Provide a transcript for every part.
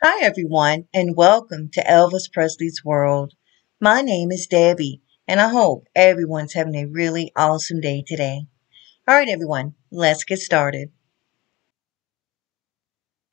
Hi, everyone, and welcome to Elvis Presley's World. My name is Debbie, and I hope everyone's having a really awesome day today. All right, everyone, let's get started.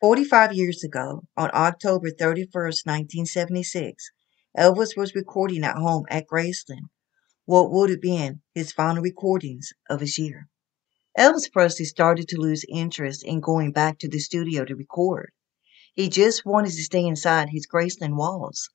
45 years ago, on October 31st, 1976, Elvis was recording at home at Graceland, what would have been his final recordings of his year. Elvis Presley started to lose interest in going back to the studio to record. He just wanted to stay inside his Graceland walls.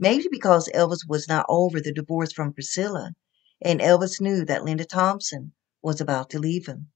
Maybe because Elvis was not over the divorce from Priscilla, and Elvis knew that Linda Thompson was about to leave him.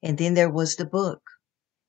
And then there was the book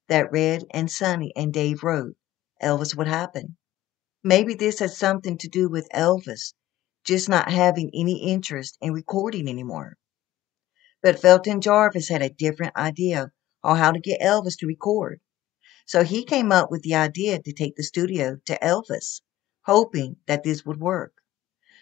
that Red and Sonny and Dave wrote, Elvis What Happened. Maybe this had something to do with Elvis just not having any interest in recording anymore. But Felton Jarvis had a different idea on how to get Elvis to record. So he came up with the idea to take the studio to Elvis, hoping that this would work.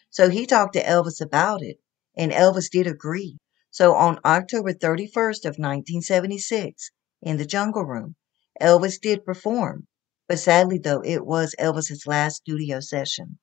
So he talked to Elvis about it, and Elvis did agree. So on October 31st of 1976, in the Jungle Room, Elvis did perform, but sadly though it was Elvis's last studio session.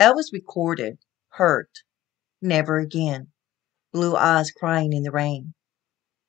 Elvis recorded Hurt, Never Again, Blue Eyes Crying in the Rain,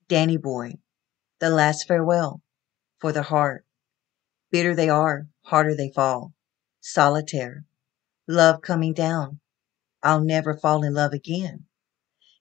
Danny Boy, The Last Farewell, For the Heart, Bitter they are, harder they fall. Solitaire. Love coming down. I'll never fall in love again.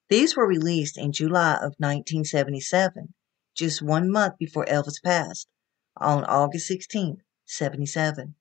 These were released in July of 1977, just one month before Elvis passed, on August 16, 77.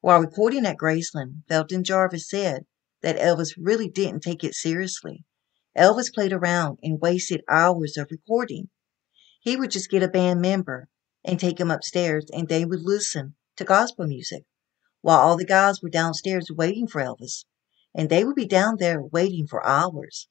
While recording at Graceland, Felton Jarvis said that Elvis really didn't take it seriously. Elvis played around and wasted hours of recording. He would just get a band member and take him upstairs, and they would listen to gospel music while all the guys were downstairs waiting for Elvis, and they would be down there waiting for hours.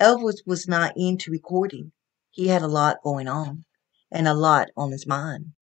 Elvis was not into recording. He had a lot going on and a lot on his mind.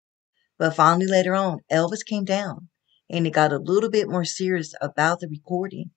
But finally, later on, Elvis came down and it got a little bit more serious about the recording,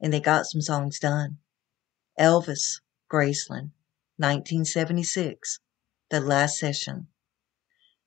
and they got some songs done. Elvis, Graceland, 1976, the last session.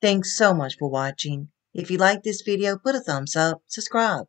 Thanks so much for watching. If you like this video, put a thumbs up, subscribe.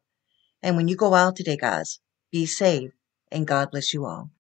And when you go out today, guys, be safe and God bless you all.